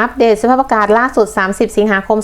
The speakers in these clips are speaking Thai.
อัปเดตสภาพอากาศล่าสุด 30 สิงหาคม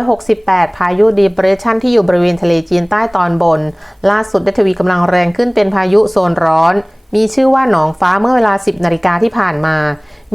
2568 พายุดีเปรสชันที่อยู่บริเวณทะเลจีนใต้ตอนบน ล่าสุดได้ทวีกำลังแรงขึ้นเป็นพายุโซนร้อน มีชื่อว่าหนองฟ้าเมื่อเวลา 10 นาฬิกาที่ผ่านมา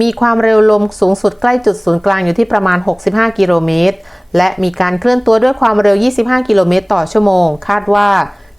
มีความเร็วลมสูงสุดใกล้จุดศูนย์กลางอยู่ที่ประมาณ 65 กิโลเมตร และมีการเคลื่อนตัวด้วยความเร็ว 25 กิโลเมตรต่อชั่วโมง คาดว่า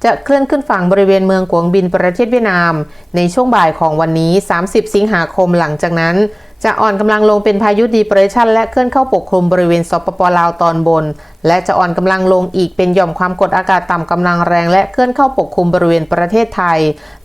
จะเคลื่อนขึ้นฝั่งบริเวณเมืองกวงบินประเทศเวียดนาม ในช่วงบ่ายของวันนี้ 30 สิงหาคมหลังจากนั้น จะอ่อนกำลังลงเป็นพายุดีเปรสชันและเคลื่อนเข้าปกคลุมบริเวณสปปลาวตอนบน และจะอ่อนกำลังลงอีกเป็นหย่อมความกดอากาศต่ำกำลังแรงและเคลื่อนเข้าปกคลุมบริเวณประเทศไทย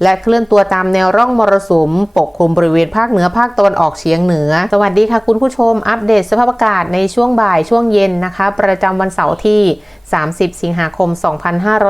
และเคลื่อนตัวตามแนวร่องมรสุม ปกคลุมบริเวณภาคเหนือภาคตะวันออกเฉียงเหนือ สวัสดีค่ะคุณผู้ชม อัปเดตสภาพอากาศในช่วงบ่ายช่วงเย็นนะคะ ประจำวันเสาร์ที่ 30 สิงหาคม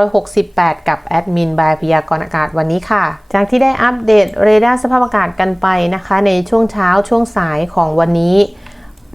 2568 กับแอดมินบายพยากรณ์อากาศวันนี้ค่ะ จากที่ได้อัปเดตเรดาร์สภาพอากาศกันไปนะคะ ในช่วงเช้าช่วงสายของวันนี้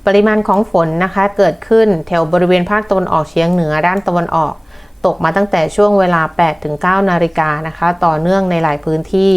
ปริมาณของฝนนะคะเกิดขึ้นแถวบริเวณภาคตะวันออกเฉียงเหนือด้านตะวันออก ตกมาตั้งแต่ช่วงเวลา 8-9 นาฬิกานะคะ ต่อเนื่องในหลายพื้นที่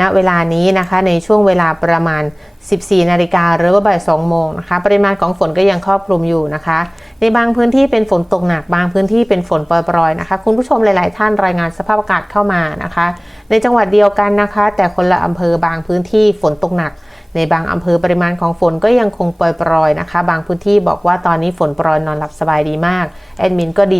ณเวลานี้นะคะในช่วงเวลาประมาณ 14 นาฬิกาหรือว่าบ่าย2โมงนะคะ ปริมาณของฝนก็ยังครอบคลุมอยู่นะคะ ในบางพื้นที่เป็นฝนตกหนัก บางพื้นที่เป็นฝนปรอยๆนะคะ คุณผู้ชมหลาย ๆ ท่านรายงานสภาพอากาศเข้ามานะคะ ในจังหวัดเดียวกันนะคะ แต่คนละอำเภอบางพื้นที่ฝนตกหนัก ในบางอำเภอปริมาณของฝนก็ยังคงปล่อยๆนะคะ บางพื้นที่บอกว่าตอนนี้ฝนโปรยนอนหลับสบายดีมาก แอดมินก็ดี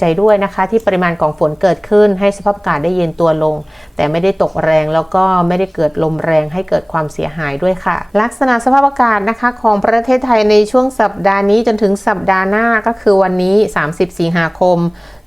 ใจด้วยนะคะ ที่ปริมาณของฝนเกิดขึ้นให้สภาพอากาศได้เย็นตัวลง แต่ไม่ได้ตกแรงแล้วก็ไม่ได้เกิดลมแรงให้เกิดความเสียหายด้วยค่ะ ลักษณะสภาพอากาศนะคะของประเทศไทยในช่วงสัปดาห์นี้จนถึงสัปดาห์หน้าก็คือวันนี้ 30 สิงหาคม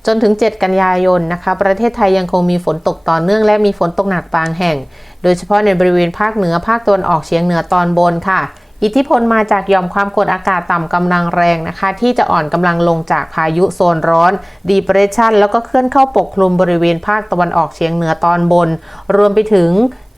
จนถึง 7 กันยายนนะคะ ประเทศไทยยังคงมีฝนตกต่อเนื่องและมีฝนตกหนักบางแห่ง โดยเฉพาะในบริเวณภาคเหนือภาคตะวันออกเฉียงเหนือตอนบนค่ะ อิทธิพลมาจากยอมความกดอากาศต่ำกำลังแรงนะคะ ที่จะอ่อนกำลังลงจากพายุโซนร้อน depression แล้วก็เคลื่อนเข้าปกคลุมบริเวณภาคตะวันออกเฉียงเหนือตอนบน รวมไปถึง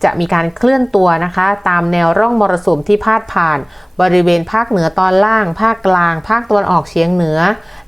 จะมีการเคลื่อนตัวนะคะ ตามแนวร่องมรสุมที่พาดผ่าน บริเวณภาคเหนือตอนล่าง ภาคกลาง ภาคตะวันออกเฉียงเหนือ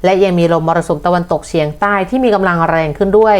และยังมีลมมรสุมตะวันตกเฉียงใต้ที่มีกำลังแรงขึ้นด้วย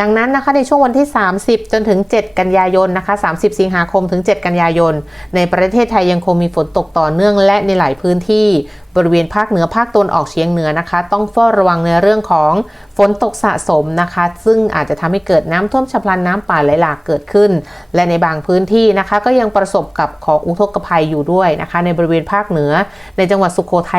ดังนั้นนะคะในช่วงวันที่ 30 จนถึง 7 กันยายนนะคะ 30 สิงหาคมถึง 7 กันยายน ในประเทศไทยยังคงมีฝนตกต่อเนื่องและในหลายพื้นที่บริเวณภาคเหนือภาคตะวันออกเฉียงเหนือนะคะ ต้องเฝ้าระวังในเรื่องของฝนตกสะสมนะคะ ซึ่งอาจจะทำให้เกิดน้ำท่วมฉับพลันน้ำป่าไหลหลากเกิดขึ้น และในบางพื้นที่นะคะ ก็ยังประสบกับของอุทกภัยอยู่ด้วยนะคะ ในบริเวณภาคเหนือ ในจังหวัดสุโขทั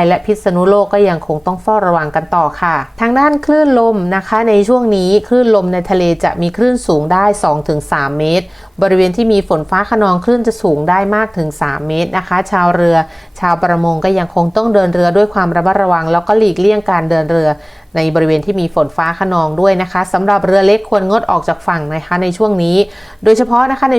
ยและพิษณุโลกก็ยังคงต้องเฝ้าระวังกันต่อค่ะ ทางด้านคลื่นลมนะคะ ในช่วงนี้คลื่นลมในทะเลจะมีคลื่นสูงได้ 2-3 เมตร บริเวณที่มีฝนฟ้าขนองคลื่นจะสูงได้มากถึง 3 เมตรนะคะ ชาวเรือ ชาวประมงก็ยังคงต้องเดินเรือด้วยความระมัดระวัง แล้วก็หลีกเลี่ยงการเดินเรือในบริเวณที่มีฝนฟ้าขนองด้วยนะคะสำหรับเรือเล็กควรงดออกจากฝั่งนะคะในช่วงนี้ โดยเฉพาะนะคะใน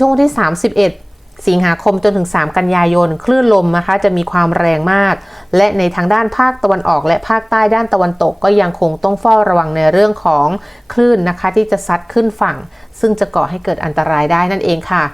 ช่วงที่ 31 สิงหาคมจนถึง 3 กันยายน คลื่นลมนะคะจะมีความแรงมาก และในทางด้านภาคตะวันออก และภาคใต้ด้านตะวันตกก็ยังคงต้องเฝ้าระวังในเรื่องของคลื่นนะคะ ที่จะซัดขึ้นฝั่ง ซึ่งจะก่อให้เกิดอันตรายได้นั่นเองค่ะ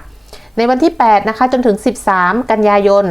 ในวันที่ 8 นะคะจนถึง 13 กันยายน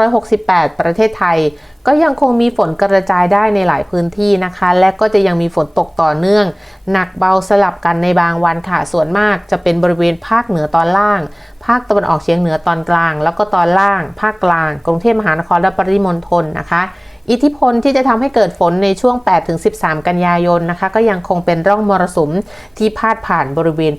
2568 ประเทศไทย ก็ยังคงมีฝนกระจายได้ในหลายพื้นที่นะคะ และก็จะยังมีฝนตกต่อเนื่อง หนักเบาสลับกันในบางวันค่ะส่วนมากจะเป็นบริเวณภาคเหนือตอนล่าง ภาคตะวันออกเฉียงเหนือตอนกลาง แล้วก็ตอนล่าง ภาคกลาง กรุงเทพมหานครและปริมณฑลนะคะ อิทธิพลที่จะทำให้เกิดฝนในช่วง 8-13 กันยายนนะคะ ก็ยังคงเป็นร่องมรสุมที่พาดผ่านบริเวณ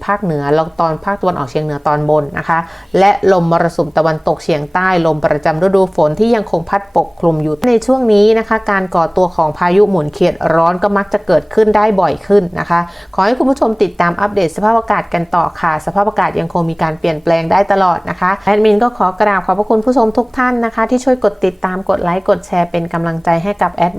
ภาคเหนือแล้วตอนภาคตะวันออกเฉียงเหนือตอนบนนะคะ และลมมรสุมตะวันตกเฉียงใต้ลมประจำฤดูฝนที่ยังคงพัดปกคลุมอยู่ในช่วงนี้นะคะ การก่อตัวของพายุหมุนเขตร้อนก็มักจะเกิดขึ้นได้บ่อยขึ้นนะคะ ขอให้คุณผู้ชมติดตามอัปเดตสภาพอากาศกันต่อค่ะ สภาพอากาศยังคงมีการเปลี่ยนแปลงได้ตลอดนะคะแอดมินก็ขอกราบขอบพระคุณผู้ชมทุกท่านนะคะ ที่ช่วยกดติดตามกดไลค์กดแชร์เป็นกำลังใจให้กับแอด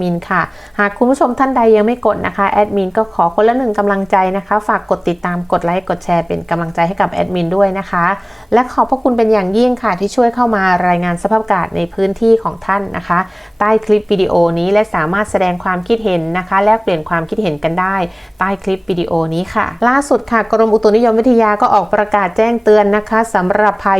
มินค่ะ หากคุณผู้ชมท่านใดยังไม่กดนะคะแอดมินก็ขอคนละหนึ่งกำลังใจนะคะ ฝากกดติดตามกดไลค์กดแชร์เป็นกำลังใจให้กับแอดมินด้วยนะคะ และขอบพระคุณเป็นอย่างยิ่งค่ะที่ช่วยเข้ามารายงานสภาพอากาศในพื้นที่ของท่านนะคะ ใต้คลิปวิดีโอนี้และสามารถแสดงความคิดเห็นนะคะ แลกเปลี่ยนความคิดเห็นกันได้ ใต้คลิปวิดีโอนี้ค่ะ ล่าสุดค่ะกรมอุตุนิยมวิทยาก็ออกประกาศแจ้งเตือนนะคะสำหรับพา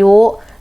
ยุ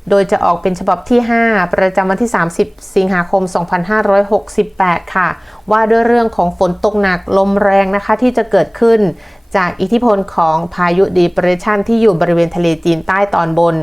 โดยจะออกเป็นฉบับที่ 5 ประจำวันที่ 30 สิงหาคม 2568 ค่ะ ว่าด้วยเรื่องของฝนตกหนักลมแรงนะคะที่จะเกิดขึ้นจากอิทธิพลของพายุดีเปรสชันที่อยู่บริเวณทะเลจีนใต้ตอนบน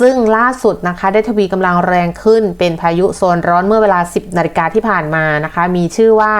ซึ่งล่าสุดนะคะได้ทวีกำลังแรงขึ้นเป็นพายุโซนร้อนเมื่อเวลา 10 นาฬิกาที่ผ่านมานะคะ มีชื่อว่า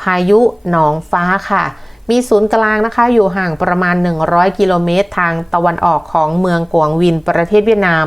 พายุหนองฟ้าค่ะ มีศูนย์กลางนะคะ อยู่ห่างประมาณ 100 กิโลเมตร ทางตะวันออกของเมืองกวงวินประเทศเวียดนาม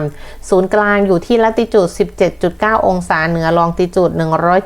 ศูนย์กลางอยู่ที่ลัติจูด 17.9 องศาเหนือลองติจูด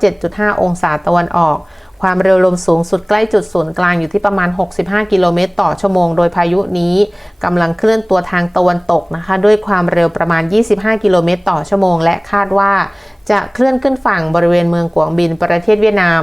107.5 องศาตะวันออก ความเร็วลมสูงสุดใกล้จุดศูนย์กลางอยู่ที่ประมาณ 65 กิโลเมตรต่อชั่วโมง โดยพายุนี้กำลังเคลื่อนตัวทางตะวันตกนะคะ ด้วยความเร็วประมาณ 25 กิโลเมตรต่อชั่วโมง และคาดว่า จะเคลื่อนขึ้นฝั่งบริเวณเมืองกวางบินประเทศเวียดนาม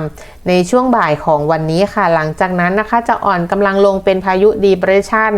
ในช่วงบ่ายของวันนี้ค่ะ หลังจากนั้นนะคะจะอ่อนกำลังลงเป็นพายุดีเปรสชัน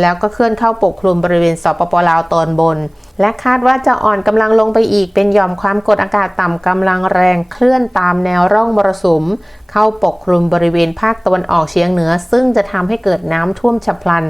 แล้วก็เคลื่อนเข้าปกคลุมบริเวณสปปลาวตอนบน และคาดว่าจะอ่อนกำลังลงไปอีกเป็นหย่อมความกดอากาศต่ำกำลังแรงเคลื่อนตามแนวร่องมรสุม เข้าปกคลุมบริเวณภาคตะวันออกเฉียงเหนือ ซึ่งจะทำให้เกิดน้ำท่วมฉับพลัน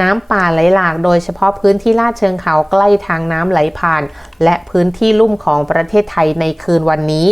น้ำป่าไหลหลาก โดยเฉพาะพื้นที่ลาดเชิงเขาใกล้ทางน้ำไหลผ่านและพื้นที่ลุ่มของประเทศไทยในคืนวันนี้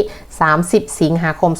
30 สิงหาคม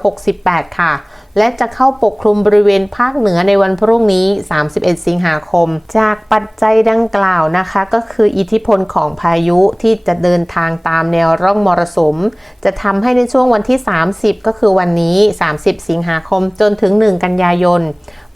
2568 ค่ะ และจะเข้าปกคลุมบริเวณภาคเหนือในวันพรุ่งนี้ 31 สิงหาคม จากปัจจัยดังกล่าวนะคะ ก็คืออิทธิพลของพายุที่จะเดินทางตามแนวร่องมรสุม จะทำให้ในช่วงวันที่ 30 ก็คือวันนี้ 30 สิงหาคมจนถึง 1 กันยายน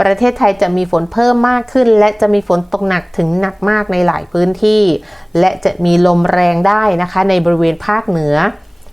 ประเทศไทยจะมีฝนเพิ่มมากขึ้น และจะมีฝนตกหนักถึงหนักมากในหลายพื้นที่ และจะมีลมแรงได้นะคะ ในบริเวณภาคเหนือ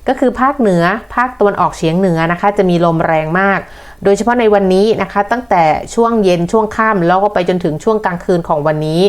ก็คือภาคเหนือ ภาคตะวันออกเฉียงเหนือนะคะ จะมีลมแรงมาก โดยเฉพาะในวันนี้นะคะ ตั้งแต่ช่วงเย็นช่วงค่ำแล้วก็ไปจนถึงช่วงกลางคืนของวันนี้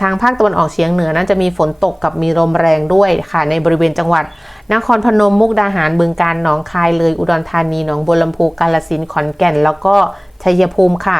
ทางภาคตะวันออกเฉียงเหนือนั้นจะมีฝนตกกับมีลมแรงด้วยค่ะ ในบริเวณจังหวัด นครพนมมุกดาหารบึงการหนองคายเลยอุดรธานีหนองบัวลำพูกาฬสินธุ์ขอนแก่น แล้วก็ชัยภูมิค่ะ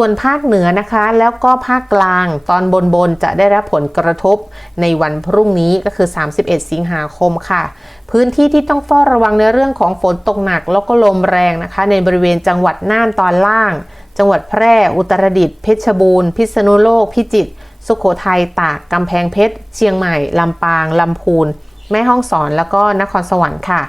ส่วนภาคเหนือนะคะ แล้วก็ภาคกลางตอนบนบนๆจะได้รับผลกระทบในวันพรุ่งนี้ก็คือ 31 สิงหาคมค่ะ พื้นที่ที่ต้องเฝ้าระวังในเรื่องของฝนตกหนักแล้วก็ลมแรงนะคะ ในบริเวณจังหวัดน่านตอนล่าง จังหวัดแพร่ อุตรดิตถ์เพชรบูรณ์พิษณุโลก พิจิตรสุโขทัยตากกำแพงเพชร เชียงใหม่ลำปางลำพูน แม่ฮ่องสอนแล้วก็นครสวรรค์ค่ะ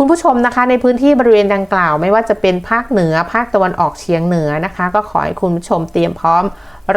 คุณผู้ชมนะคะ ในพื้นที่บริเวณดังกล่าว ไม่ว่าจะเป็นภาคเหนือ ภาคตะวันออกเฉียงเหนือนะคะ ก็ขอให้คุณผู้ชมเตรียมพร้อม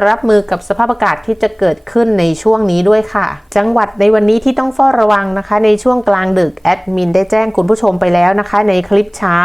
รับมือกับสภาพอากาศที่จะเกิดขึ้นในช่วงนี้ด้วยค่ะ จังหวัดในวันนี้ที่ต้องเฝ้าระวังนะคะ ในช่วงกลางดึกแอดมินได้แจ้งคุณผู้ชมไปแล้วนะคะ ในคลิปเช้า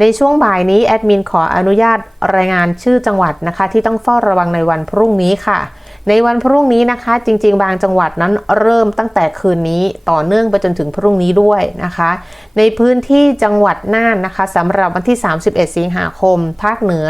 ในช่วงบ่ายนี้แอดมินขออนุญาตรายงานชื่อจังหวัดนะคะ ที่ต้องเฝ้าระวังในวันพรุ่งนี้ค่ะ ในวันพรุ่งนี้นะคะ จริง ๆ บางจังหวัดนั้นเริ่มตั้งแต่คืนนี้ต่อเนื่องไปจนถึงพรุ่งนี้ด้วยนะคะ ในพื้นที่จังหวัดน่านนะคะสำหรับวันที่ 31 สิงหาคม ภาคเหนือ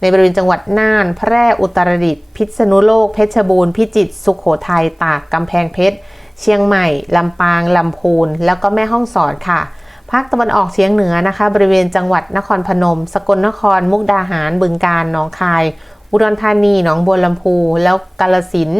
ในบริเวณจังหวัดน่าน แพร่อุตรดิตถ์พิษณุโลกเพชรบูรณ์พิจิตรสุขโขทัยตากกำแพงเพชรเชียงใหม่ ลำปาง ลำพูน แล้วก็แม่ฮ่องสอนค่ะภาคตะวันออกเฉียงเหนือนะคะ บริเวณจังหวัดนครพนม สกลนคร มุกดาหาร บึงกาฬหนองคาย อุดรธานี หนองบัวลำพู แล้วกาลสิน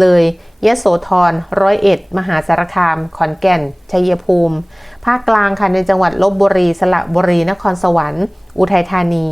เลยยะโสธรร้อยเอ็ด มหาสารคาม ขอนแก่น ชัยภูมิ ภาคกลางค่ะในจังหวัดลบบุรี สระบุรี นครสวรรค์ อุทัยธานี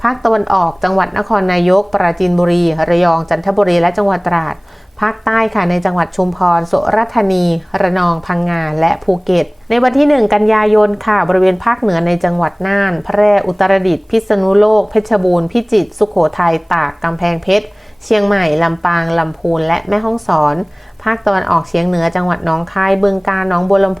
ภาคตะวันออก จังหวัดนครนายก ปราจีนบุรี ระยอง จันทบุรี และจังหวัดตราด ภาคใต้ค่ะในจังหวัดชุมพร สุราษฎร์ธานี ระนอง พังงา และภูเก็ต ในวันที่ 1 กันยายนค่ะ บริเวณภาคเหนือในจังหวัดน่าน แพร่ อุตรดิตถ์ พิษณุโลก เพชรบูรณ์ พิจิตร สุโขทัย ตาก กำแพงเพชร เชียงใหม่ ลำปาง ลำพูน และแม่ฮ่องสอน ภาคตะวันออกเฉียงเหนือ จังหวัดหนองคาย บึงกาฬ หนองบัวลำ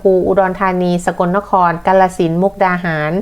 พู อุดรธานี สกลนคร กาฬสินธุ์ มุกดาหาร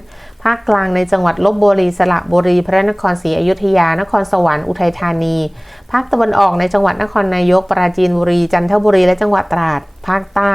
ภาคกลางในจังหวัดลบบุรีสระบุรี พระนครศรีอยุธยา นครสวรรค์ อุทัยธานี ภาคตะวันออกในจังหวัดนครนายก ปราจีนบุรี จันทบุรี และจังหวัดตราด ภาคใต้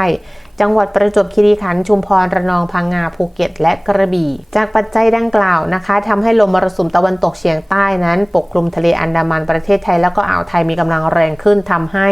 จังหวัดประจวบคีรีขันธ์ ชุมพร ระนอง พังงา ภูเก็ต และกระบี่ จากปัจจัยดังกล่าวนะคะทำให้ลมมรสุมตะวันตกเฉียงใต้นั้น ปกคลุมทะเลอันดามันประเทศไทยแล้วก็อ่าวไทยมีกำลังแรงขึ้นทำให้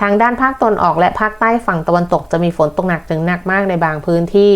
ทางด้านภาคตะวันออกและภาคใต้ฝั่งตะวันตกจะมีฝนตกหนักถึงหนักมากในบางพื้นที่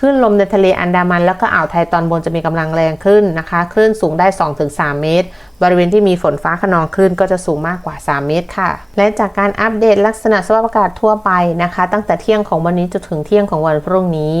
คลื่นลมในทะเลอันดามัน แล้วก็อ่าวไทยตอนบนจะมีกำลังแรงขึ้นนะคะ คลื่นสูงได้ 2-3 เมตรบริเวณที่มีฝนฟ้าขนองคลื่นก็จะสูงมากกว่า 3 เมตรค่ะ และจากการอัปเดตลักษณะสภาพอากาศทั่วไปนะคะ ตั้งแต่เที่ยงของวันนี้จนถึงเที่ยงของวันพรุ่งนี้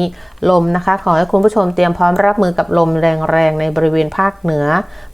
ลมนะคะ ขอให้คุณผู้ชมเตรียมพร้อมรับมือกับลมแรงๆในบริเวณภาคเหนือ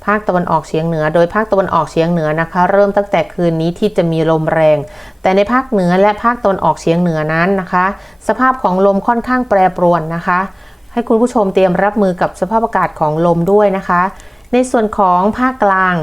ภาคตะวันออกเฉียงเหนือ โดยภาคตะวันออกเฉียงเหนือนะคะ เริ่มตั้งแต่คืนนี้ที่จะมีลมแรง แต่ในภาคเหนือและภาคตะวันออกเฉียงเหนือนั้นนะคะ สภาพของลมค่อนข้างแปรปรวนนะคะ ให้คุณผู้ชมเตรียมรับมือกับสภาพอากาศของลมด้วยนะคะ ในส่วนของภาคกลาง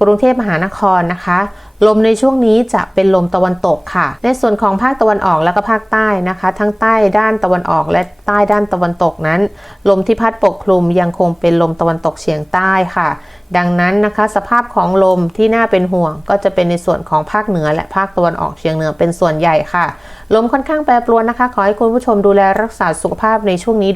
กรุงเทพมหานครนะคะ ลมในช่วงนี้จะเป็นลมตะวันตกค่ะ ในส่วนของภาคตะวันออกและก็ภาคใต้นะคะ ทั้งใต้ด้านตะวันออกและใต้ด้านตะวันตกนั้น ลมที่พัดปกคลุมยังคงเป็นลมตะวันตกเฉียงใต้ค่ะ ดังนั้นนะคะสภาพของลมที่น่าเป็นห่วง ก็จะเป็นในส่วนของภาคเหนือ และภาคตะวันออกเฉียงเหนือเป็นส่วนใหญ่ค่ะ ลมค่อนข้างแปรปรวนนะคะ ขอให้คุณผู้ชมดูแลรักษาสุขภาพในช่วงนี้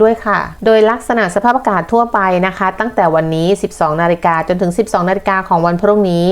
ด้วยค่ะ โดยลักษณะสภาพอากาศทั่วไปนะคะ ตั้งแต่วันนี้ 12 นาฬิกาจนถึง 12 นาฬิกาของวันพรุ่งนี้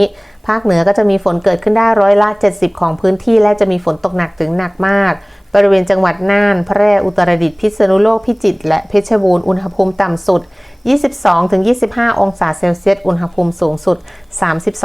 ภาคเหนือก็จะมีฝนเกิดขึ้นได้ร้อยละ 70 ของพื้นที่ และจะมีฝนตกหนักถึงหนักมากบริเวณจังหวัดน่าน แพร่ อุตรดิตถ์ พิษณุโลก พิจิตร และเพชรบูรณ์ อุณหภูมิต่ำสุด 22-25 องศาเซลเซียส อุณหภูมิสูงสุด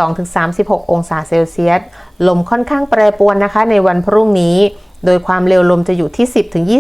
32-36 องศาเซลเซียส ลมค่อนข้างแปรปรวนนะคะ ในวันพรุ่งนี้ โดยความเร็วลมจะอยู่ที่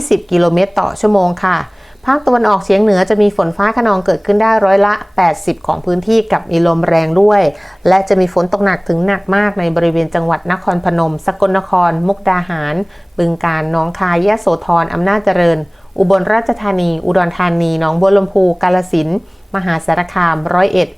10-20 กิโลเมตรต่อชั่วโมงค่ะ ภาคตะวันออกเฉียงเหนือจะมีฝนฟ้าขนองเกิดขึ้นได้ร้อยละ 80 ของพื้นที่กับมีลมแรงด้วย และจะมีฝนตกหนักถึงหนักมากในบริเวณจังหวัดนครพนม สกลนคร มุกดาหาร บึงกาฬ หนองคาย ยะโสธร อำนาจเจริญ อุบลราชธานี อุดรธานีหนองบัวลำพูกาฬสินมหาสารคามร้อยเอ็ด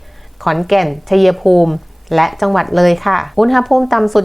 ขอนแก่น ชัยภูมิ และจังหวัดเลยค่ะ อุณหภูมิต่ำสุด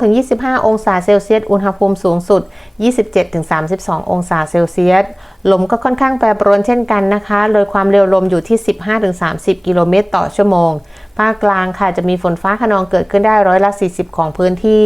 22-25 องศาเซลเซียส อุณหภูมิสูงสุด 27-32 องศาเซลเซียส ลมก็ค่อนข้างแปรปรวนเช่นกันนะคะ โดยความเร็วลมอยู่ที่ 15-30 กิโลเมตรต่อชั่วโมง ภาคกลางค่ะจะมีฝนฟ้าขนองเกิดขึ้นได้ร้อยละ 40 ของพื้นที่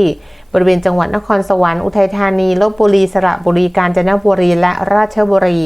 บริเวณจังหวัดนครสวรรค์อุทัยธานีลบบุรีสระบุรีกาญจนบุรีและราชบุรี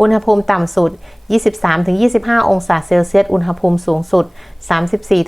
อุณหภูมิต่ำสุด 23-25 องศาเซลเซียส อุณหภูมิสูงสุด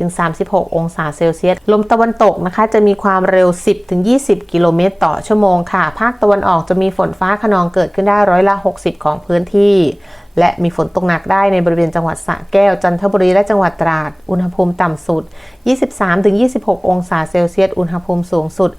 34-36 องศาเซลเซียส ลมตะวันตกนะคะจะมีความเร็ว 10-20 กิโลเมตรต่อชั่วโมงค่ะ ภาคตะวันออกจะมีฝนฟ้าขนองเกิดขึ้นได้ร้อยละ 60 ของพื้นที่ และมีฝนตกหนักได้ในบริเวณจังหวัดสระแก้ว จันทบุรี และจังหวัดตราด อุณหภูมิต่ำสุด 23-26 องศาเซลเซียส อุณหภูมิสูงสุด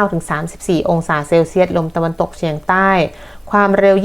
29-34 องศาเซลเซียส ลมตะวันตกเฉียงใต้ ความเร็ว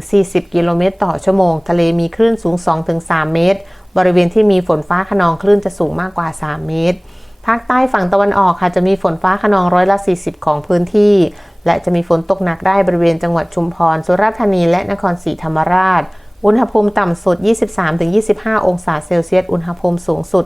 20-40 กิโลเมตรต่อชั่วโมง ทะเลมีคลื่นสูง 2-3 เมตร บริเวณที่มีฝนฟ้าขนองคลื่นจะสูงมากกว่า 3 เมตรภาคใต้ฝั่งตะวันออกค่ะจะมีฝนฟ้าขนองร้อยละ 40 ของพื้นที่และจะมีฝนตกหนักได้บริเวณจังหวัดชุมพร สุราษฎร์ธานีและนครศรีธรรมราช อุณหภูมิต่ำสุด 23-25 องศาเซลเซียส อุณหภูมิสูงสุด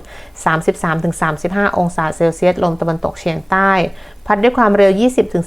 33-35 องศาเซลเซียส ลมตะวันตกเฉียงใต้ พัดด้วยความเร็ว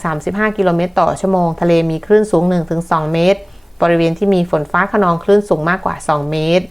20-35 กิโลเมตรต่อชั่วโมง ทะเลมีคลื่นสูง 1-2 เมตร บริเวณที่มีฝนฟ้าขนองคลื่นสูงมากกว่า 2 เมตร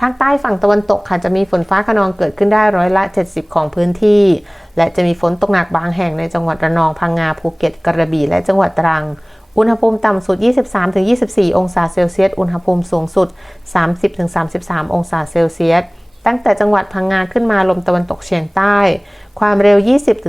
ภาคใต้ฝั่งตะวันตกค่ะจะมีฝนฟ้าขนองเกิดขึ้นได้ร้อยละ 70 ของพื้นที่ และจะมีฝนตกหนักบางแห่งในจังหวัดระนองพังงาภูเก็ตกระบี่และจังหวัดตรัง อุณหภูมิต่ำสุด 23-24 องศาเซลเซียส อุณหภูมิสูงสุด 30-33 องศาเซลเซียส ตั้งแต่จังหวัดพังงาขึ้นมาลมตะวันตกเฉียงใต้ ความเร็ว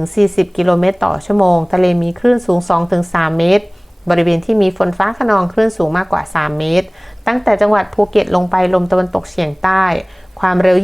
20-40 กิโลเมตรต่อชั่วโมง ทะเลมีคลื่นสูง 2-3 เมตร บริเวณที่มีฝนฟ้าขนองคลื่นสูงมากกว่า 3 เมตร ตั้งแต่จังหวัดภูเก็ตลงไปลมตะวันตกเฉียงใต้ ความเร็ว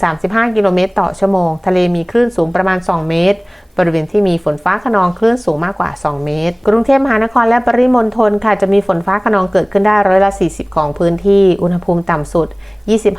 20-35 กิโลเมตรต่อชั่วโมง ทะเลมีคลื่นสูงประมาณ 2 เมตร บริเวณที่มีฝนฟ้าขนองคลื่นสูงมากกว่า 2 เมตร กรุงเทพมหานครและปริมณฑลค่ะจะมีฝนฟ้าขนองเกิดขึ้นได้ร้อยละ 40 ของพื้นที่ อุณหภูมิต่ำสุด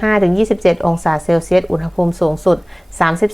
25-27 องศาเซลเซียส อุณหภูมิสูงสุด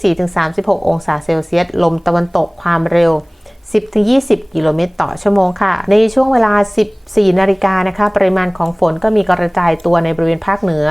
34-36 องศาเซลเซียส ลมตะวันตกความเร็ว 10-20 กิโลเมตรต่อชั่วโมงค่ะ ในช่วงเวลา 14 นาฬิกานะคะ ปริมาณของฝนก็มีกระจายตัวในบริเวณภาคเหนือ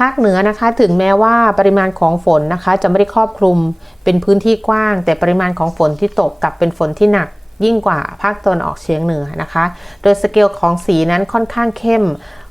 ภาคเหนือนะคะ ถึงแม้ว่าปริมาณของฝนนะคะ จะไม่ได้ครอบคลุม เป็นพื้นที่กว้าง แต่ปริมาณของฝนที่ตกกลับเป็นฝนที่หนักยิ่งกว่าภาคตะวันออกเฉียงเหนือนะคะ โดยสเกลของสีนั้นค่อนข้างเข้ม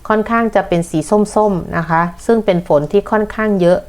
ค่อนข้างจะเป็นสีส้มๆนะคะ ซึ่งเป็นฝนที่ค่อนข้างเยอะ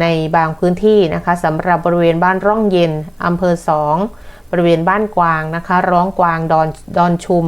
ในบางพื้นที่นะคะสำหรับบริเวณบ้านร่องเย็นอำเภอสอง บริเวณบ้านกวางนะคะ ร้องกวางดอนดอนชุม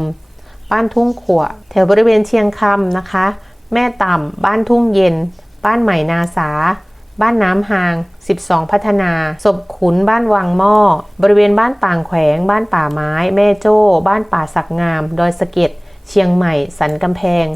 บ้านทุ่งขวแถวบริเวณเชียงคำนะคะ แม่ต่ำบ้านทุ่งเย็น บ้านใหม่นาสา บ้านน้ำหาง 12 พัฒนา ศพขุนบ้านวังหม้อ บริเวณบ้านป่างแขวง บ้านป่าไม้ แม่โจ้ บ้านป่าสักงาม ดอยสะเก็ด เชียงใหม่ สันกำแพง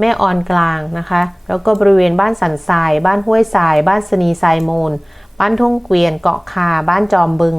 แม่ออนกลางนะคะ แล้วก็บริเวณบ้านสันทราย บ้านห้วยทราย บ้านสนีทรายมูล บ้านทุ่งเกวียน เกาะคา บ้านจอมบึง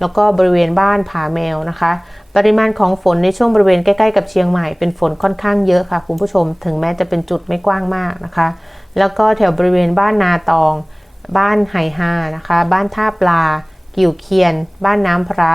แล้วก็บริเวณบ้านผาแมวนะคะ ปริมาณของฝนในช่วงบริเวณใกล้ๆกับเชียงใหม่เป็นฝนค่อนข้างเยอะค่ะคุณผู้ชม ถึงแม้จะเป็นจุดไม่กว้างมากนะคะ แล้วก็แถวบริเวณบ้านนาตอง บ้านไหฮานะคะ บ้านท่าปลา กิ่วเคียน บ้านน้ำพระ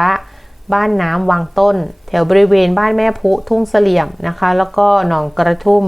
บ้านน้ำวังต้น แถวบริเวณบ้านแม่พุทุ่งเสลี่ยมนะคะ แล้วก็หนองกระทุ่ม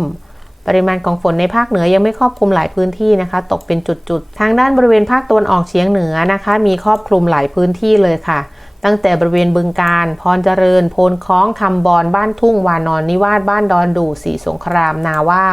ปริมาณของฝนในภาคเหนือยังไม่ครอบคลุมหลายพื้นที่นะคะ ตกเป็นจุดๆ ทางด้านบริเวณภาคตะวันออกเฉียงเหนือนะคะ มีครอบคลุมหลายพื้นที่เลยค่ะ ตั้งแต่บริเวณบึงการ พรเจริญ โพนคล้องคำบอน บ้านทุ่ง วานอน นิวาส บ้านดอนดูสีสงคราม นาว่า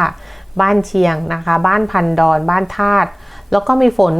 บ้านเชียงนะคะ บ้านพันดอน บ้านธาตุ แล้วก็มีฝน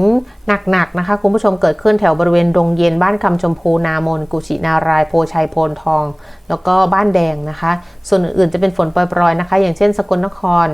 หนักๆนะคะ คุณผู้ชมเกิดขึ้นแถวบริเวณดงเย็นบ้านคำชมพูนามน กุชินารายโพชัยโพนทอง แล้วก็บ้านแดงนะคะ ส่วนอื่นๆจะเป็นฝนปล่อยๆนะคะ อย่างเช่นสกลนคร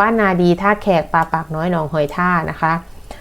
บ้านนาดีท่าแขกปลาปากน้อยหนองหอยท่านะคะ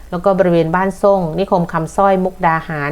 แล้วก็บริเวณบ้านส่ง นิคมคำสร้อยมุกดาหาร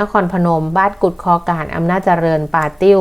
นครพนม บ้านกุดคอการอำนาจเจริญป่าติ้ว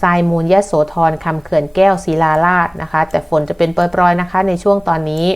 ทรายมูลยะโสธรคำเขื่อนแก้วศิลาราชนะคะ แต่ฝนจะเป็นปล่อยๆนะคะ ในช่วงตอนนี้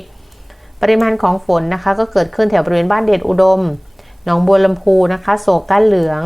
ปริมาณของฝนนะคะ ก็เกิดขึ้นแถวบริเวณบ้านเดชอุดม หนองบัวลำพูนะคะ โศกก้านเหลือง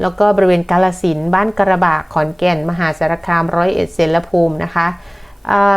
แล้วก็บริเวณกาลสินบ้านกระบากขอนแก่น มหาสารคามร้อยเอ็ดเซนภูมินะคะ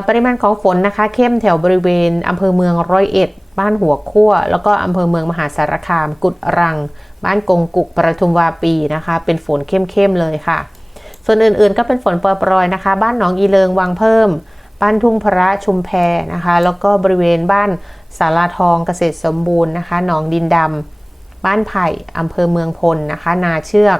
ปริมาณของฝนนะคะ เข้มแถวบริเวณอำเภอเมืองร้อยเอ็ดบ้านหัวขั้วแล้วก็อำเภอเมืองมหาสารคาม กุดรัง บ้านกงกุกประทุมวาปีนะคะ เป็นฝนเข้มๆเลยค่ะ ส่วนอื่นๆ ก็เป็นฝนปรอยๆนะคะ บ้านหนองอีเลิงวังเพิ่ม บ้านทุ่งพระชุมแพนะคะ แล้วก็บริเวณบ้านสาราทองเกษตรสมบูรณ์นะคะ หนองดินดำ บ้านไผ่อำเภอเมืองพลนะคะ นาเชือก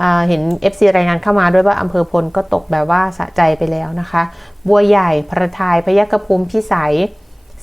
อเห็น FC รายงานเข้ามาด้วยว่าอำเภอพลก็ตกแบบว่าสะใจไปแล้วนะคะ บัวใหญ่ พระทาย พยัคฆภูมิพิสัย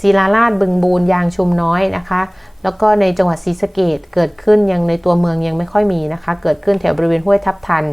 ศิลาราชบึงบูนยางชุมน้อยนะคะ แล้วก็ในจังหวัดศรีสะเกดเกิดขึ้นยังในตัวเมืองยังไม่ค่อยมีนะคะ เกิดขึ้นแถวบริเวณห้วยทับทัน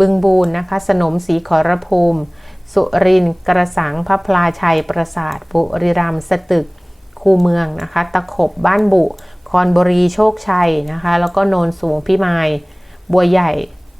บึงบูนนะคะ สนมศรีขอรภูมิ สุรินกระสังพระพลาชัยประสาทบุรีรัมย์สตึก คูเมืองนะคะ ตะขบบ้านบุ คอนบุรีโชคชัยนะคะ แล้วก็โนนสูงพิมายบัวใหญ่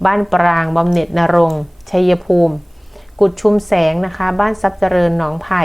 บ้านปรางบำเหน็จนรงชัยภูมิ กุดชุมแสงนะคะ บ้านซับเจริญหนองไผ่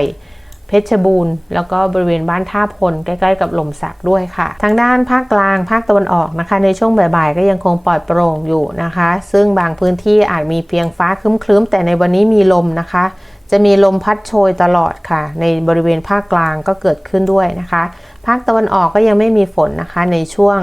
เพชรบูรณ์ แล้วก็บริเวณบ้านท่าพล ใกล้ๆ กับหล่มสักด้วยค่ะ ทางด้านภาคกลางภาคตะวันออกนะคะ ในช่วงบ่ายๆ ก็ยังคงปลอดโปร่งอยู่นะคะ ซึ่งบางพื้นที่อาจมีเพียงฟ้าครึ้มๆ แต่ในวันนี้มีลมนะคะ จะมีลมพัดโชยตลอดค่ะ ในบริเวณภาคกลางก็เกิดขึ้นด้วยนะคะ ภาคตะวันออกก็ยังไม่มีฝนนะคะ ในช่วง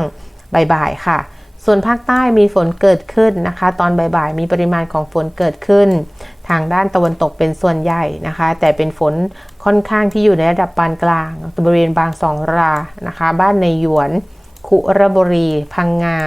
บ่ายๆค่ะ ส่วนภาคใต้มีฝนเกิดขึ้นนะคะ ตอนบ่ายๆมีปริมาณของฝนเกิดขึ้น ทางด้านตะวันตกเป็นส่วนใหญ่นะคะ แต่เป็นฝนค่อนข้างที่อยู่ในระดับปานกลางบริเวณบางสองรานะคะ บ้านในหยวน คุระบุรี พังงา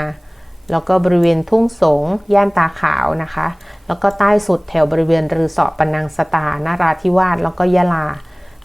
แล้วก็บริเวณทุ่งสงย่านตาขาวนะคะ แล้วก็ใต้สุดแถวบริเวณรือเสาะปนังสตานาราธิวาสแล้วก็ยะลา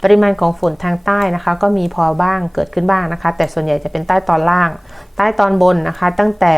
ปริมาณของฝนทางใต้นะคะ ก็มีพอบ้างเกิดขึ้นบ้างนะคะ แต่ส่วนใหญ่จะเป็นใต้ตอนล่าง ใต้ตอนบนนะคะ ตั้งแต่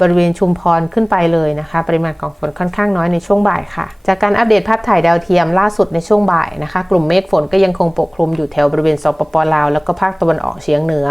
บริเวณชุมพรขึ้นไปเลยนะคะ ปริมาณของฝนค่อนข้างน้อยในช่วงบ่ายค่ะ จากการอัปเดตภาพถ่ายดาวเทียมล่าสุดในช่วงบ่ายนะคะ กลุ่มเมฆฝนก็ยังคงปกคลุมอยู่แถวบริเวณสปปลาว แล้วก็ภาคตะวันออกเฉียงเหนือ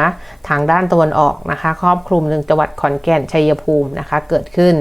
ทางด้านตะวันออกนะคะ ครอบคลุมถึงจังหวัดขอนแก่นชัยภูมินะคะ เกิดขึ้น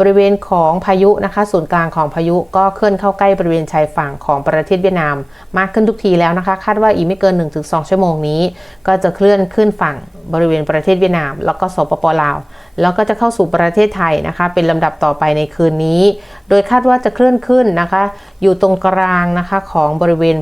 บริเวณของพายุนะคะ ศูนย์กลางของพายุก็เคลื่อนเข้าใกล้บริเวณชายฝั่งของประเทศเวียดนาม มากขึ้นทุกทีแล้วนะคะ คาดว่าอีกไม่เกิน 1-2 ชั่วโมงนี้ ก็จะเคลื่อนขึ้นฝั่งบริเวณประเทศเวียดนาม แล้วก็สปปลาว แล้วก็จะเข้าสู่ประเทศไทยนะคะ เป็นลำดับต่อไปในคืนนี้ โดยคาดว่าจะเคลื่อนขึ้นนะคะ อยู่ตรงกลางนะคะของบริเวณ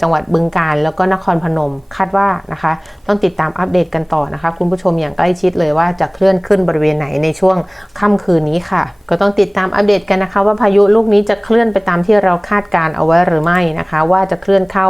จังหวัดบึงกาฬแล้วก็นครพนมคาดว่านะคะ ต้องติดตามอัปเดตกันต่อนะคะ คุณผู้ชมอย่างใกล้ชิดเลยว่าจะเคลื่อนขึ้นบริเวณไหนในช่วงค่ำคืนนี้ค่ะ ก็ต้องติดตามอัปเดตกันนะคะ ว่าพายุลูกนี้จะเคลื่อนไปตามที่เราคาดการเอาไว้หรือไม่นะคะ ว่าจะเคลื่อนเข้า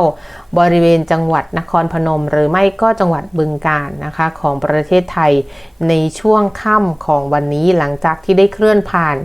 บริเวณจังหวัดนครพนม หรือไม่ก็จังหวัดบึงกาฬนะคะ ของประเทศไทยในช่วงค่ำของวันนี้หลังจากที่ได้เคลื่อนผ่าน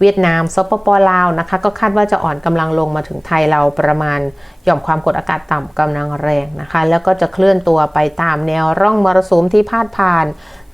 เวียดนามสปปลาวนะคะ ก็คาดว่าจะอ่อนกำลังลงมาถึงไทยเราประมาณหย่อมความกดอากาศต่ำกำลังแรงนะคะ แล้วก็จะเคลื่อนตัวไปตามแนวร่องมรสุมที่พาดผ่าน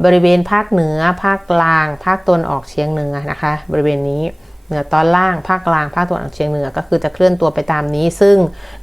บริเวณภาคเหนือ ภาคกลาง ภาคตะวันออกเฉียงเหนือนะคะ บริเวณนี้เหนือตอนล่างภาคกลางภาคตะวันออกเฉียงเหนือก็คือจะเคลื่อนตัวไปตามนี้ ซึ่ง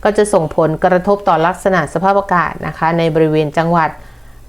ก็จะส่งผลกระทบต่อลักษณะสภาพอากาศนะคะ ในบริเวณจังหวัด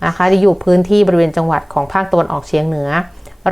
นะคะที่อยู่พื้นที่บริเวณจังหวัดของภาคตะวันออกเฉียงเหนือ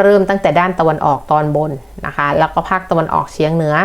เริ่มตั้งแต่ด้านตะวันออกตอนบน นะคะ แล้วก็ภาคตะวันออกเฉียงเหนือ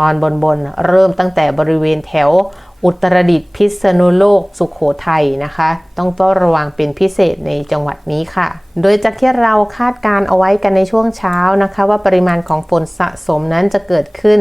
ตอนบนบนเริ่มตั้งแต่บริเวณแถวอุตรดิตถ์พิษณุโลกสุขโขทัยนะคะ ต้องเฝ้าระวังเป็นพิเศษในจังหวัดนี้ค่ะ โดยจากที่เราคาดการเอาไว้กันในช่วงเช้านะคะ ว่าปริมาณของฝนสะสมนั้นจะเกิดขึ้น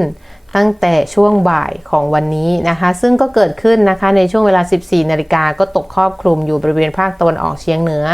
ตั้งแต่ช่วงบ่ายของวันนี้นะคะ ซึ่งก็เกิดขึ้นนะคะในช่วงเวลา 14 นาฬิกาก็ตกครอบคลุมอยู่บริเวณภาคตะวันออกเฉียงเหนือ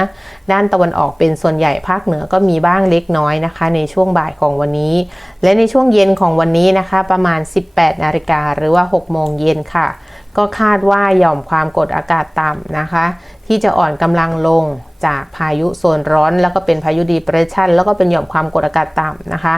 ด้านตะวันออกเป็นส่วนใหญ่ภาคเหนือก็มีบ้างเล็กน้อยนะคะ ในช่วงบ่ายของวันนี้ และในช่วงเย็นของวันนี้นะคะ ประมาณ 18 นาฬิกาหรือว่า 6 โมงเย็นค่ะ ก็คาดว่าหย่อมความกดอากาศต่ำนะคะ ที่จะอ่อนกำลังลงจากพายุโซนร้อน แล้วก็เป็นพายุดีเปรสชันแล้วก็เป็นหย่อมความกดอากาศต่ำนะคะ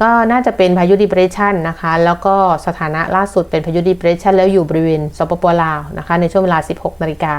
ก็น่าจะเป็นพายุดีเรสชันนะคะ แล้วก็สถานะล่าสุดเป็นพายุดีเรสชันแล้วอยู่บริเวณสปปลาวนะคะ ในช่วงเวลา 16นาฬิกา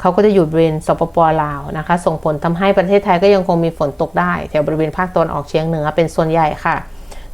เขาก็จะอยู่บริเวณสปปลาวนะคะ ส่งผลทำให้ประเทศไทยก็ยังคงมีฝนตกได้แถวบริเวณภาคตะวันออกเฉียงเหนือเป็นส่วนใหญ่ค่ะ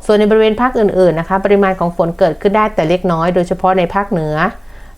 ส่วนในบริเวณภาคอื่นๆนะคะ ปริมาณของฝนเกิดขึ้นได้แต่เล็กน้อย โดยเฉพาะในภาคเหนือ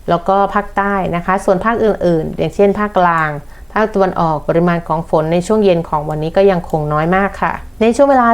แล้วก็ภาคใต้นะคะ ส่วนภาคอื่น ๆ อย่างเช่น ภาคกลาง ภาคตะวันออกปริมาณของฝนในช่วงเย็นของวันนี้ก็ยังคงน้อยมากค่ะ ในช่วงเวลา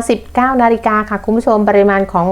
19 นาฬิกาค่ะ คุณผู้ชมปริมาณของ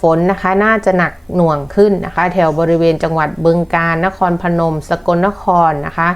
ฝนนะคะน่าจะหนักหน่วงขึ้นนะคะ แถวบริเวณจังหวัดบึงกาฬนครพนม สกลนครนะคะ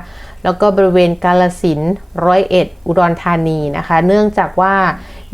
แล้วก็บริเวณกาลสินร้อยเอ็ดอุดรธานีนะคะ เนื่องจากว่า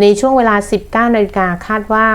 ในช่วงเวลา 19 นาฬิกาคาดว่า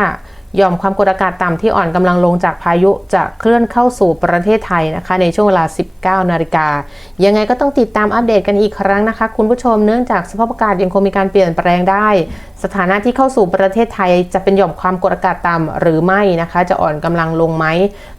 ย่อมความกดอากาศต่ำที่อ่อนกำลังลงจากพายุจะเคลื่อนเข้าสู่ประเทศไทยนะคะ ในช่วงเวลา 19 นาฬิกา ยังไงก็ต้องติดตามอัปเดตกันอีกครั้งนะคะ คุณผู้ชมเนื่องจากสภาพอากาศยังคงมีการเปลี่ยนแปลงได้ สถานะที่เข้าสู่ประเทศไทย จะเป็นหย่อมความกดอากาศต่ำหรือไม่นะคะ จะอ่อนกำลังลงไหม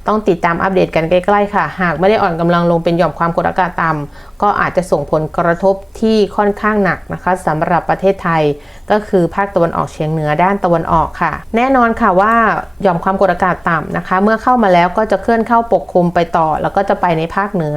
ต้องติดตามอัปเดตกันใกล้ๆค่ะ หากไม่ได้อ่อนกำลังลงเป็นหย่อมความกดอากาศต่ำ ก็อาจจะส่งผลกระทบที่ค่อนข้างหนักนะคะสำหรับประเทศไทย ก็คือภาคตะวันออกเฉียงเหนือด้านตะวันออกค่ะ แน่นอนค่ะว่าหย่อมความกดอากาศต่ำนะคะ เมื่อเข้ามาแล้วก็จะเคลื่อนเข้าปกคลุมไปต่อ แล้วก็จะไปในภาคเหนือ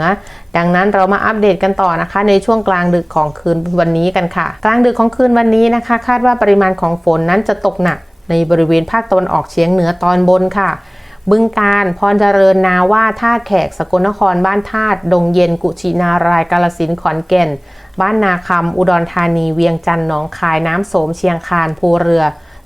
ดังนั้นเรามาอัปเดตกันต่อนะคะ ในช่วงกลางดึกของคืนวันนี้กันค่ะ กลางดึกของคืนวันนี้นะคะ คาดว่าปริมาณของฝนนั้นจะตกหนักในบริเวณภาคตะวันออกเฉียงเหนือตอนบนค่ะ บึงการพรเจริญนาว่าท่าแขกสกลนครบ้านธาตุดงเย็นกุชินารายกาลสินขอนแก่น บ้านนาคำอุดรธานีเวียงจันทร์หนองคายน้ำโสมเชียงคานภูเรือ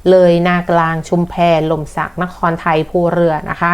เลยนากลางชุมแพลมสักนครไทยภูเรือนะคะ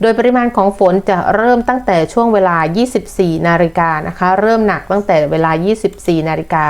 โดยปริมาณของฝนจะเริ่มตั้งแต่ช่วงเวลา 24 นาฬิกานะคะ เริ่มหนักตั้งแต่เวลา 24 นาฬิกา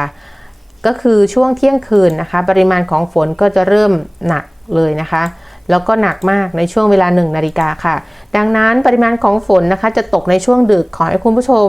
ก็คือช่วงเที่ยงคืนนะคะ ปริมาณของฝนก็จะเริ่มหนักเลยนะคะ แล้วก็หนักมากในช่วงเวลา 1 นาฬิกาค่ะ ดังนั้นปริมาณของฝนนะคะ จะตกในช่วงดึกขอให้คุณผู้ชม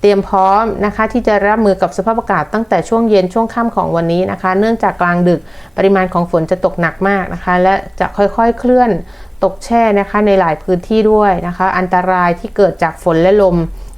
เตรียมพร้อมนะคะที่จะรับมือกับสภาพอากาศตั้งแต่ช่วงเย็นช่วงค่ำของวันนี้นะคะ เนื่องจากกลางดึกปริมาณของฝนจะตกหนักมากนะคะ และจะค่อยๆเคลื่อนตกแช่นะคะในหลายพื้นที่ด้วยนะคะ อันตรายที่เกิดจากฝนและลม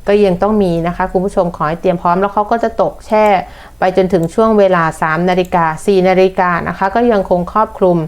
ก็ยังต้องมีนะคะคุณผู้ชมขอให้เตรียมพร้อมแล้วเขาก็จะตกแช่ ไปจนถึงช่วงเวลา 3 นาฬิกา 4 นาฬิกานะคะ ก็ยังคงครอบคลุม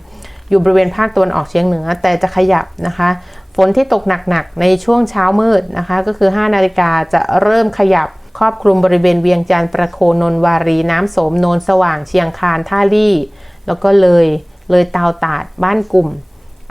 อยู่บริเวณภาคตะวันออกเฉียงเหนือ แต่จะขยับนะคะ ฝนที่ตกหนักๆในช่วงเช้ามืดนะคะ ก็คือ 5 นาฬิกาจะเริ่มขยับครอบคลุมบริเวณเวียงจันทร์ประโคนนวารีน้ำโสมโนนสว่างเชียงคานท่าลี่ แล้วก็เลยเลยเตาตาดบ้านกลุ่ม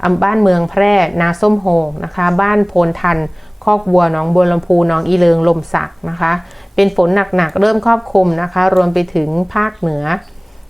อำบ้านเมืองแพร่นาส้มโฮงนะคะ บ้านโพนทัน คอกวัวหนองบัวลำพูหนองอีเลิงลมสักนะคะ เป็นฝนหนักๆเริ่มครอบคลุมนะคะ รวมไปถึงภาคเหนือ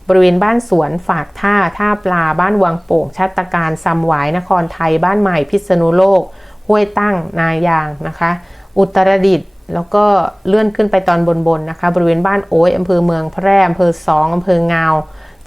บริเวณบ้านสวนฝากท่า ท่าปลาบ้านวังโป่งชัตการซำหวายนครไทย บ้านใหม่พิษณุโลก ห้วยตั้งนายางนะคะ อุตรดิตถ์แล้วก็เลื่อนขึ้นไปตอนบนๆนะคะ บริเวณบ้านโอ้ยอำเภอเมืองแพร่อำเภอสองอำเภองาว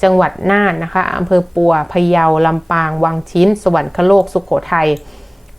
จังหวัดน่านนะคะอำเภอปัวพะเยาลำปาง วังชิ้น สวรรคโลกสุขโขทัย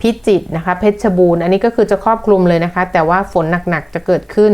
พิจิตรนะคะ เพชรบูรณ์อันนี้ก็คือจะครอบคลุมเลยนะคะ แต่ว่าฝนหนักๆจะเกิดขึ้น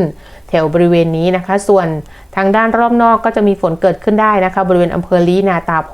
แถวบริเวณนี้นะคะ ส่วนทางด้านรอบนอกก็จะมีฝนเกิดขึ้นได้นะคะ บริเวณอำเภอลีนาตาโพ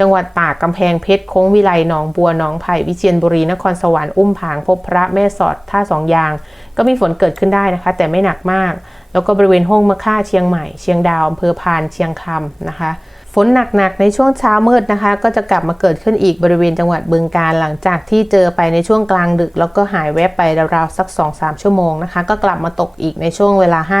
จังหวัดตากกำแพงเพชรโค้งวิไลหนองบัวหนองไผ่วิเชียรบุรีนครสวรรค์อุ้มผางพบพระแม่สอดท่าสองยาง ก็มีฝนเกิดขึ้นได้นะคะ แต่ไม่หนักมาก แล้วก็บริเวณห้องมะค่าเชียงใหม่เชียงดาวอำเภอพานเชียงคำนะคะ ฝนหนักๆ ในช่วงเช้ามืดนะคะ ก็จะกลับมาเกิดขึ้นอีกบริเวณจังหวัดบึงกาฬหลังจากที่เจอไปในช่วงกลางดึก แล้วก็หายแวบไปราวๆสัก 2-3 ชั่วโมงนะคะ ก็กลับมาตกอีกในช่วงเวลา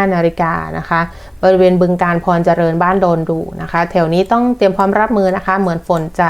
5 นาฬิกานะคะ บริเวณบึงการพรเจริญบ้านโดนดูนะคะ แถวนี้ต้องเตรียมพร้อมรับมือนะคะ เหมือนฝนจะ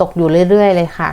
ตกอยู่เรื่อยๆ เลยค่ะ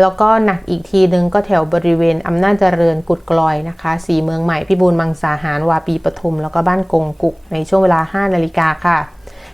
แล้วก็หนักอีกทีนึงก็แถวบริเวณอำนาจเจริญกุดกลอยนะคะสีเมืองใหม่พิบูลมังสาหารวาปีปทุม แล้วก็บ้านกงกุกในช่วงเวลา 5 นาฬิกาค่ะ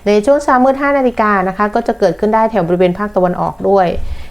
ในช่วงเช้ามืด5นาฬิกานะคะ ก็จะเกิดขึ้นได้แถวบริเวณภาคตะวันออกด้วย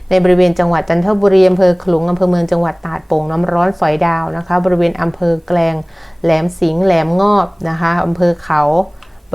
ในบริเวณจังหวัดจันทบุรีอำเภอขลุงอำเภอเมืองจังหวัดตราดโป่งน้ำร้อนสอยดาวนะคะ บริเวณอำเภอแกลง แหลมสิงห์แหลมงอบนะคะอำเภอเขา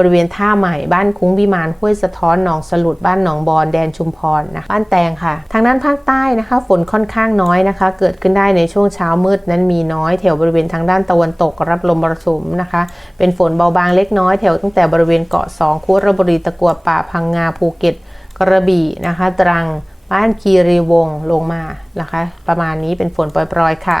บริเวณท่าใหม่บ้านคุ้งวิมานห้วยสะท้อนหนองสลุดบ้านหนองบอนแดนชุมพรนะบ้านแตงค่ะ ทางด้านภาคใต้นะคะ ฝนค่อนข้างน้อยนะคะ เกิดขึ้นได้ในช่วงเช้ามืดนั้นมีน้อยแถวบริเวณทางด้านตะวันตกรับลมมรสุมนะคะ เป็นฝนเบาบางเล็กน้อยแถวตั้งแต่บริเวณเกาะสองคุระบุรีตะกัวป่าพังงาภูเก็ตกระบี่นะคะ ตรังบ้านคีรีวงลงมานะคะ ประมาณนี้เป็นฝนปล่อยๆค่ะ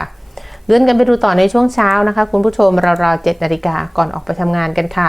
เลื่อนกันไปดูต่อในช่วงเช้านะคะ คุณผู้ชมราวๆ7นาฬิกาก่อนออกไปทำงานกันค่ะ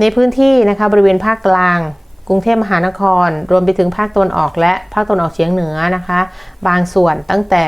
ในพื้นที่นะคะบริเวณภาคกลาง กรุงเทพมหานคร รวมไปถึงภาคตะวันออกและภาคตะวันออกเฉียงเหนือนะคะ บางส่วนตั้งแต่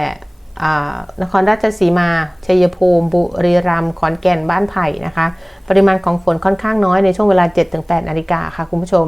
นครราชสีมา ชัยภูมิ บุรีรัมย์ ขอนแก่น บ้านไผ่นะคะ ปริมาณของฝนค่อนข้างน้อยในช่วงเวลา 7-8นาฬิกาค่ะคุณผู้ชม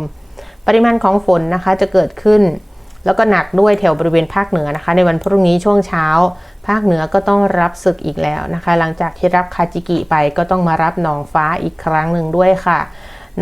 ปริมาณของฝนนะคะจะเกิดขึ้น แล้วก็หนักด้วยแถวบริเวณภาคเหนือนะคะ ในวันพรุ่งนี้ช่วงเช้า ภาคเหนือก็ต้องรับศึกอีกแล้วนะคะ หลังจากที่รับคาจิกิไปก็ต้องมารับหนองฟ้าอีกครั้งหนึ่งด้วยค่ะ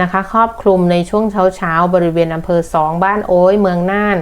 นะคะ ครอบคลุมในช่วงเช้าเช้าบริเวณอำเภอสองบ้านโอ้ยเมืองน่าน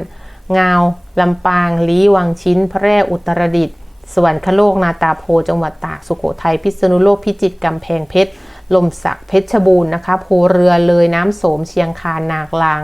งาวลำปางลีวังชิ้น แพร่อุตรดิตถ์สวรรคโลกนาตาโพจังหวัดตากสุโขทัยพิษณุโลกพิจิตรกำแพงเพชรลมสักเพชรบูรณ์นะคะภูเรือเลยน้ำโสมเชียงคานนากลาง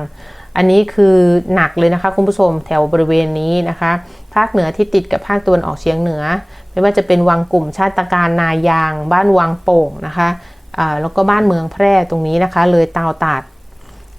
อันนี้คือหนักเลยนะคะคุณผู้ชมแถวบริเวณนี้นะคะ ภาคเหนือที่ติดกับภาคตะวันออกเฉียงเหนือ ไม่ว่าจะเป็นวังกลุ่มชาติการนายาง บ้านวังโป่งนะคะแล้วก็บ้านเมืองแพร่ตรงนี้นะคะ เลยตาวตาด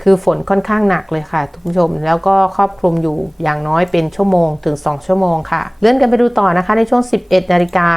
คือฝนค่อนข้างหนักเลยค่ะทุกผู้ชม แล้วก็ครอบคลุมอยู่อย่างน้อยเป็นชั่วโมงถึง 2 ชั่วโมงค่ะ เลื่อนกันไปดูต่อนะคะในช่วง 11 นาฬิกา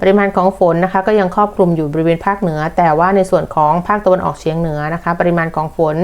ปริมาณของฝนนะคะก็ยังครอบคลุมอยู่บริเวณภาคเหนือ แต่ว่าในส่วนของภาคตะวันออกเฉียงเหนือนะคะ ปริมาณของฝน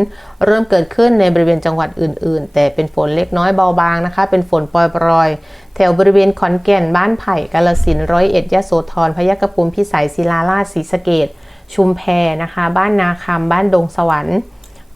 เริ่มเกิดขึ้นในบริเวณจังหวัดอื่น ๆ แต่เป็นฝนเล็กน้อยเบาบางนะคะ เป็นฝนปล่อยๆแถวบริเวณขอนแก่นบ้านไผ่กาลสินร้อยเอ็ดยะโสธรพยัคฆภูมิพิสัยศิลาราชศรีสะเกดชุมแพนะคะ บ้านนาคำบ้านดงสวรรค์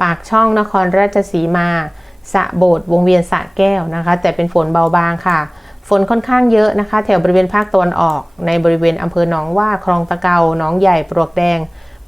ปากช่องนครราชสีมาสะโบดวงเวียนสะแก้วนะคะ แต่เป็นฝนเบาบางค่ะ ฝนค่อนข้างเยอะนะคะ แถวบริเวณภาคตะวันออก ในบริเวณอำเภอหนองว่าคลองตะเกาหนองใหญ่ปลวกแดง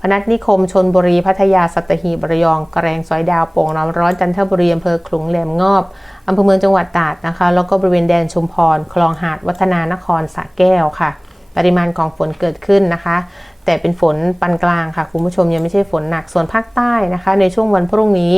พนัสนิคมชนบุรีพัทยาสัตหีบระยองกระแรงสอยดาวโป่งน้ำร้อนจันทบุรีอำเภอขลุงแหลมงอบอำเภอเมืองจังหวัดตราดนะคะ แล้วก็บริเวณแดนชุมพร คลองหาดวัฒนานครสระแก้วค่ะ ปริมาณของฝนเกิดขึ้นนะคะ แต่เป็นฝนปานกลางค่ะคุณผู้ชมยังไม่ใช่ฝนหนักส่วนภาคใต้นะคะ ในช่วงวันพรุ่งนี้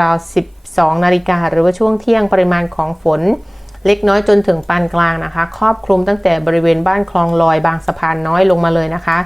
ราวๆ12นาฬิกาหรือว่าช่วงเที่ยงปริมาณของฝน เล็กน้อยจนถึงปานกลางนะคะ ครอบคลุมตั้งแต่บริเวณบ้านคลองลอยบางสะพานน้อยลงมาเลยนะคะ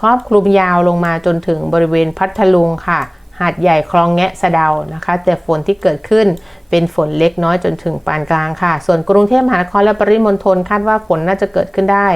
ครอบคลุมยาวลงมาจนถึงบริเวณพัทลุงค่ะ หาดใหญ่คลองแงะสะเดานะคะ แต่ฝนที่เกิดขึ้นเป็นฝนเล็กน้อยจนถึงปานกลางค่ะ ส่วนกรุงเทพมหานครและปริมณฑลคาดว่าฝนน่าจะเกิดขึ้นได้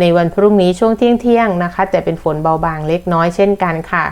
ในวันพรุ่งนี้ช่วงเที่ยงเที่ยงนะคะ แต่เป็นฝนเบาบางเล็กน้อยเช่นกันค่ะ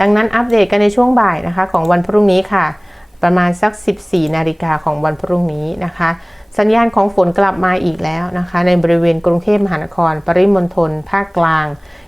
ดังนั้นอัปเดตกันในช่วงบ่ายนะคะ ของวันพรุ่งนี้ค่ะ ประมาณสัก 14 นาฬิกาของวันพรุ่งนี้นะคะ สัญญาณของฝนกลับมาอีกแล้วนะคะ ในบริเวณกรุงเทพมหานคร ปริมณฑลภาคกลาง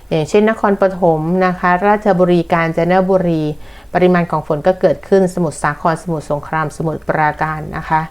อย่างเช่นนครปฐมนะคะ ราชบุรีกาญจนบุรี ปริมาณของฝนก็เกิดขึ้นสมุทรสาครสมุทรสงคราม สมุทรปราการนะคะ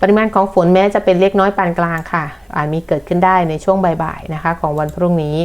ปริมาณของฝนแม้จะเป็นเล็กน้อยปานกลางค่ะ อาจมีเกิดขึ้นได้ในช่วงบ่ายๆนะคะ ของวันพรุ่งนี้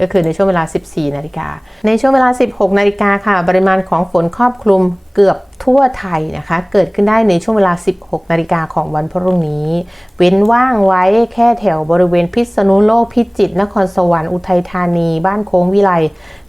ก็คือในช่วงเวลา 14 นาฬิกา ในช่วงเวลา 16 นาฬิกาค่ะ ปริมาณของฝนครอบคลุมเกือบ ทั่วไทยนะคะ เกิดขึ้นได้ในช่วงเวลา 16 นาฬิกาของวันพรุ่งนี้ เว้นว่างไว้แค่แถวบริเวณพิษณุโลกพิจิตรนครสวรรค์อุทัยธานี บ้านโค้งวิไล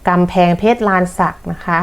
กำแพงเพชรลานสักนะคะ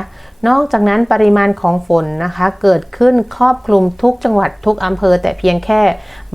นอกจากนั้นปริมาณของฝนนะคะ เกิดขึ้นครอบคลุมทุกจังหวัดทุกอำเภอ แต่เพียงแค่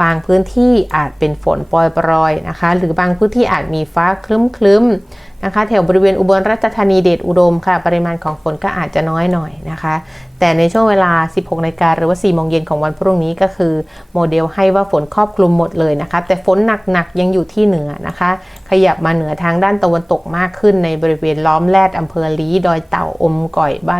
บางพื้นที่อาจเป็นฝนปรอยๆนะคะ หรือบางพื้นที่อาจมีฟ้าคลึ้มๆนะคะ แถวบริเวณอุบลราชธานีเดชอุดมค่ะ ปริมาณของฝนก็อาจจะน้อยหน่อยนะคะ แต่ในช่วงเวลา 16นาฬิกาหรือว่า4โมงเย็นของวันพรุ่งนี้ก็คือ โมเดลให้ว่าฝนครอบคลุมหมดเลยนะคะ แต่ฝนหนักๆยังอยู่ที่เหนือนะคะ ขยับมาเหนือทางด้านตะวันตกมากขึ้น ในบริเวณล้อมแรดอำเภอลีดอยเต่าอมก่อย บ้า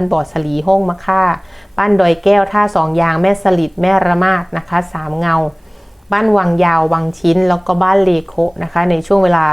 นบ่อสลีห้องมะค่า บ้านดอยแก้วท่าสองยางแม่สลิดแม่ระมาดนะคะสามเงาบ้านวังยาววังชิ้น แล้วก็บ้านเลโคนะคะ ในช่วงเวลา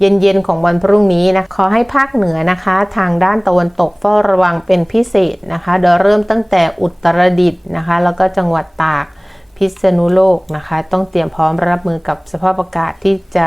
เย็นๆของวันพรุ่งนี้นะขอให้ภาคเหนือนะคะ ทางด้านตะวันตกเฝ้าระวังเป็นพิเศษนะคะโดยเริ่มตั้งแต่อุตรดิตถ์นะคะ แล้วก็จังหวัดตากพิษณุโลกนะคะ ต้องเตรียมพร้อมรับมือกับสภาพอากาศที่จะ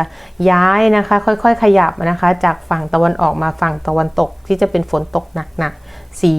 ย้ายนะคะ ค่อยๆ ขยับนะคะ จากฝั่งตะวันออกมาฝั่งตะวันตกที่จะเป็นฝนตกหนักๆ สี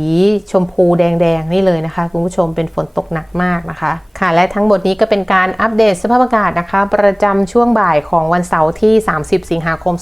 ชมพูแดง ๆ นี่เลยนะคะ คุณผู้ชมเป็นฝนตกหนักมากนะคะ ค่ะ และทั้งหมดนี้ก็เป็นการอัปเดตสภาพอากาศนะคะ ประจำช่วงบ่ายของวันเสาร์ที่ 30 สิงหาคม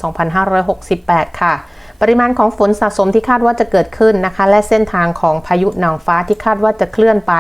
2568 ค่ะ ปริมาณของฝนสะสมที่คาดว่าจะเกิดขึ้นนะคะ และเส้นทางของพายุนางฟ้าที่คาดว่าจะเคลื่อนไป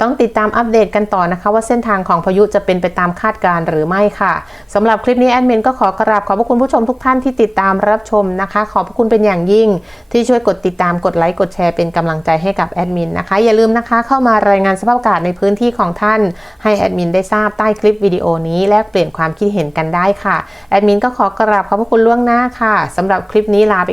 ต้องติดตามอัปเดตกันต่อนะคะ ว่าเส้นทางของพายุจะเป็นไปตามคาดการ์หรือไม่ค่ะสำหรับคลิปนี้แอดมินก็ขอกราบขอบพระคุณผู้ชมทุกท่านที่ติดตามรับชมนะคะ ขอบพระคุณเป็นอย่างยิ่ง ที่ช่วยกดติดตามกดไลค์กดแชร์เป็นกำลังใจให้กับแอดมินนะคะ อย่าลืมนะคะ เข้ามารายงานสภาพอากาศในพื้นที่ของท่าน ให้แอดมินได้ทราบใต้คลิปวิดีโอนี้แลกเปลี่ยนความคิดเห็นกันได้ค่ะแอดมินก็ขอกราบขอบพระคุณล่วงหน้าค่ะสำหรับคลิปนี้ลาไป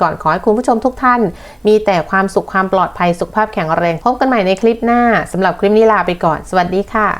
ก่อนขอให้คุณผู้ชมทุกท่าน มีแต่ความสุขความปลอดภัยสุขภาพแข็งแรงพบกันใหม่ในคลิปหน้าสำหรับคลิปนี้ลาไปก่อน สวัสดีค่ะ